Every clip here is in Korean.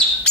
silence.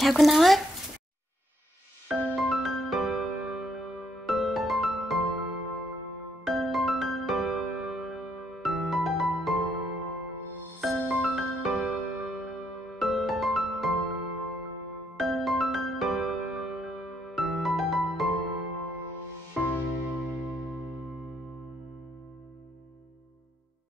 자고 나와.